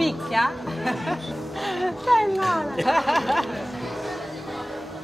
Picchia? Dai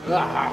Lola!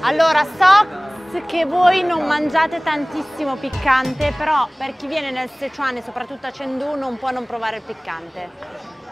Allora so che voi non mangiate tantissimo piccante, però per chi viene nel Sichuan e soprattutto a Chengdu non può non provare il piccante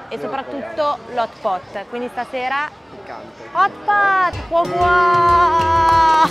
e soprattutto l'hot pot, quindi stasera piccante. Hot pot! Wow wow!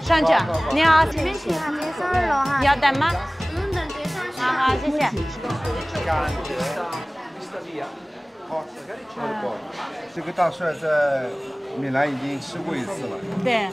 Shangja, ne ha Io eh. da ma? Mm, ah, sì, sì. Piccante. Eh. 啊这个大帅在米兰已经吃过一次了。对。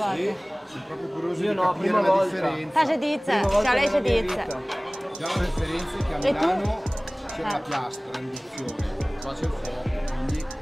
他是第一次小雷是第一次。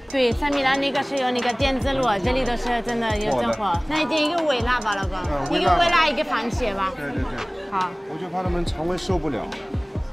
对在米兰那个是有那个电磁炉这里都是真的有真火。那一点一个微辣吧老公一个微辣一个番茄吧。对对对。好。我就怕他们肠胃受不了。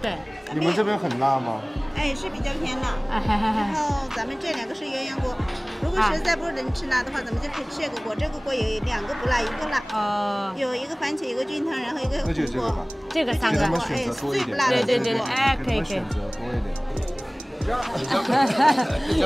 对。你们这边很辣吗？哎，是比较偏辣。哎然后咱们这两个是鸳鸯锅，如果实在不能吃辣的话，咱们就可以吃这个锅。这个锅有两个不辣，一个辣，哦，有一个番茄，一个菌汤，然后一个那就这个吧火锅。这个三个给他。们选择多一点。对对对对，哎，可以可以给他们选。择多一点。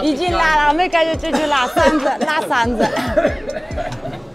已经辣了，我们感觉这就辣嗓子，辣嗓子。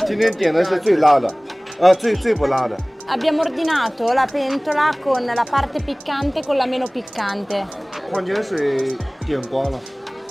今天点的是最辣的，啊，最最不辣的。Abbiamo ordinato la pentola con la parte piccante e con la meno piccante. 矿泉水点光了，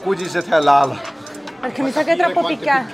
估计是太辣了。Perché mi sa che è troppo piccante.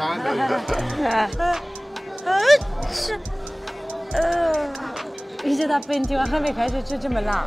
Uh, 一直到本地，我还没开始吃这么辣。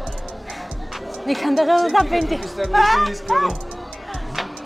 你看这个是到本地。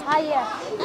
阿姨，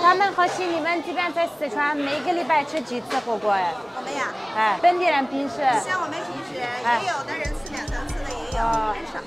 他们和西你们这边在四川每个礼拜吃几次火锅哎？我们呀，哎，本地人平时像我们平时哎也有的人吃两三次的也有，啊很少。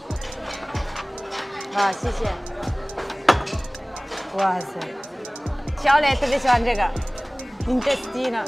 好，谢谢。哇塞，小磊特别喜欢这个，intestino。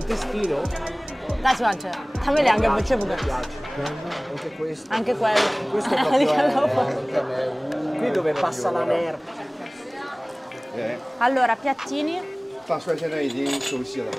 Intestino? 他喜欢吃，他们两个不吃不够。 Anche questo. Anche quello. Questo è proprio eh, qui dove passa la nerva. 哎， Allora, piattini. 大帅现在已经熟悉了。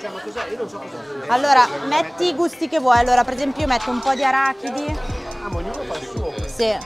Cioè, ma cos'è? Io non so cosa Allora, metti i gusti che vuoi. Allora, per esempio, io metto un po' di arachidi. Ah, ma ognuno fa il suo. Sì.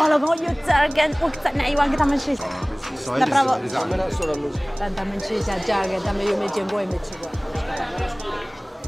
Ola voglio Jargon, na yi wangi ta mun shi. Na bravo. Dan ta mun shi Jargon, da me io mi ci vuoi mi ci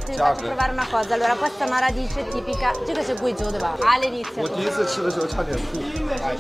ti faccio provare una cosa, allora questa è una radice tipica, ce che se gui giù dove va? All'inizio.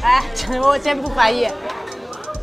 Eh, ce ne avevo tempo fa io. Eh.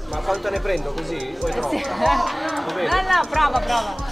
Ma quanto ne prendo così? Poi eh, sì. no, no, prova, prova.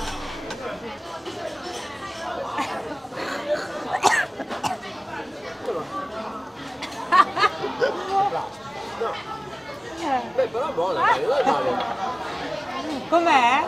Com'è?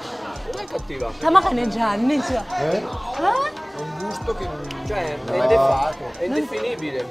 Non è cattiva. Tamakane gianni, cioè. Eh? Un gusto che. Cioè, è, indef- è indefinibile.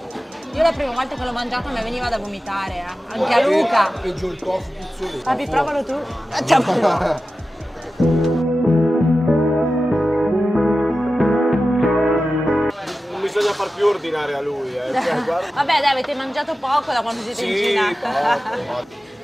Io la prima volta che l'ho mangiato mi veniva da vomitare, eh. anche a Luca. Peggio il tofu puzzolino. Papi, provalo tu. Facciamo. Non bisogna far più ordinare a lui, eh. Cioè, guarda. Vabbè, dai, avete mangiato poco da quando siete in Sì, Cina. poco.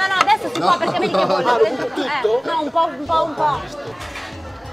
No, no, adesso si può perché vedi che vuole. Ah, tutto? Eh, no, un po', un po', un po'.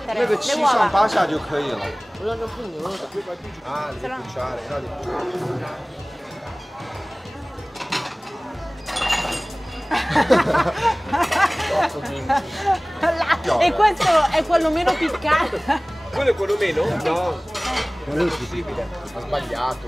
那 Le 个七上 uova. 八下就可以了。 Non hanno pugno, non Ah, devi cuciare, no, devi- La- E questo è quello meno piccante. Quello è quello meno? No. Non è possibile. Ha sbagliato.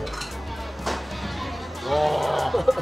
Mazza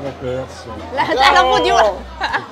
l'ho perso. La, la, la voce di una.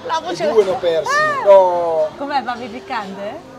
La voce Due l'ho persi. No. Com'è, papi piccante?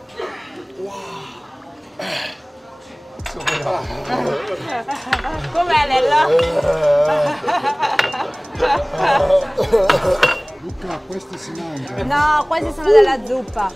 Com'è Nello? Luca, questi si mangiano. No, questi sono della zuppa.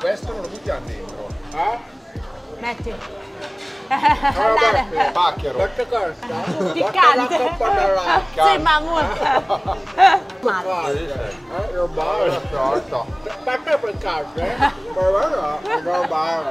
Questo non lo buttiamo dentro. Ah? Metti. Là, Pacchero. Quanto costa? Piccante. Sì, ma molto. Male. Eh, roba. Torta. Perché per caso, eh? Ma guarda, roba.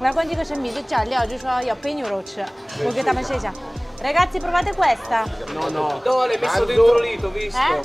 来关这个是米的蘸料，就说要配牛肉吃。我给他们试一下。Ragazzi, provate questa. No, no. No, l'hai messo dentro lì, t'ho visto. Eh?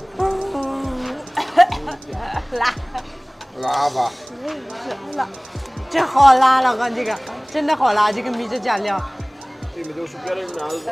La. Lava. 辣，这好辣了，看这个， c'è una cola oggi che mi giallo. Sì, mi devo succhiare il naso.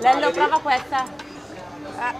Lello, prova questa. Ah.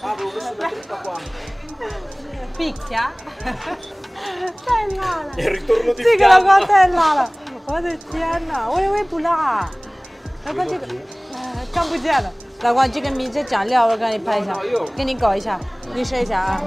Ah, avevo messo una qua. Picchia? Stai in lala. Il ritorno di Sì, che la guarda in lala. Guarda, tiena. Vuoi, vuoi pulare? La guarda che... Eh, Campugiana. La guarda che mi dice già, le ho organi paese. Che ne cosa? 你试一下啊，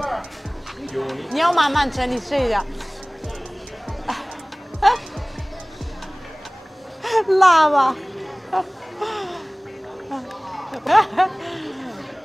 你要慢慢吃。你试一下，辣吗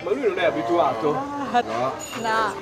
？ma lui non è abituato. no. no.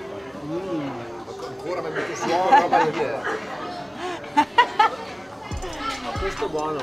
questo buono.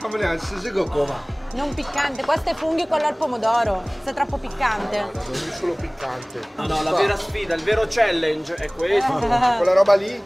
他们俩吃这个锅吧。Non piccante, questo è funghi con al pomodoro. Se è troppo piccante. Non è solo piccante. No, no, la vera sfida, il vero challenge è questo. Quella roba lì.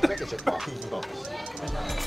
Sai che c'è qua? No.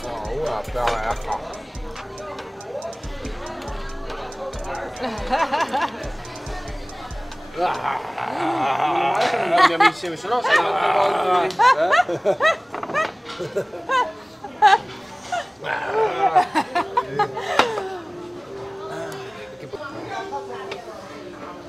No, una però è qua. Meno male che non andiamo insieme, sennò sarà un'altra volta.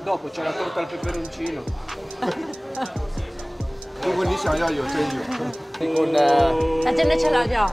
Dopo c'è la torta al peperoncino. Tu buonissima, io, io, sei io. Con, eh, La gente ce l'ha già.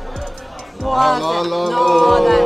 Buona. No, no, no. dai.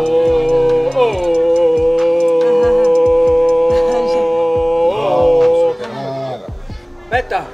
Oh, Aspetta.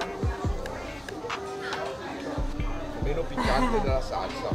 Meno piccante della salsa.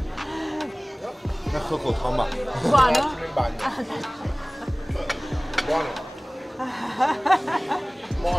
喝口汤吧。挂了。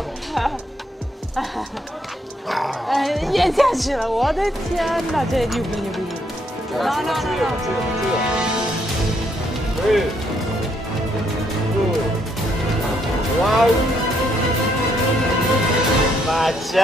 了。哎，咽下去了，我的天哪，这牛逼牛逼！来来来来。哇哦！马甲，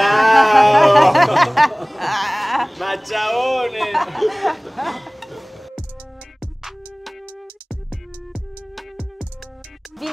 马甲哦，你。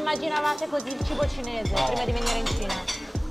Immaginavate così il cibo cinese prima di venire in Cina?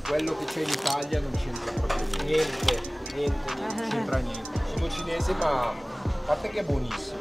Quello che c'è in Italia non c'entra proprio niente. Niente, niente, niente. Non c'entra niente. Cibo cinese ma a parte che è buonissimo,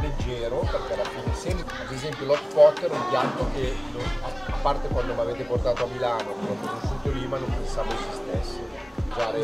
leggero perché alla fine se ad esempio l'hot pot era un piatto che non- a parte quando mi avete portato a Milano che l'ho conosciuto lì ma non pensavo esistesse.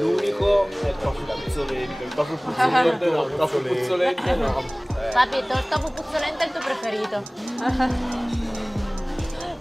L'unico è il tofu puzzolente, il tofu puzzolente no, il tofu puzzolente no. Papi, il tofu puzzolente è il tuo preferito.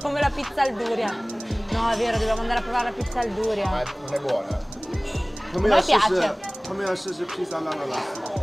Come la pizza al duria. No, è vero, dobbiamo andare a provare la pizza al duria. Ma non è buona. Come la piace. Stessa, come la stessa pizza all'ananas.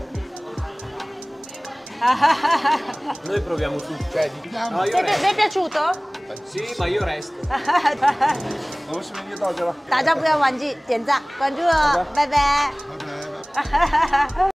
Noi proviamo tutto. Cioè, diciamo. No, io Siete, vi è piaciuto? Sì, ma io resto. Non si vede da già? Da già puoi mangiare, tienza. Buongiorno, bye bye. bye, bye.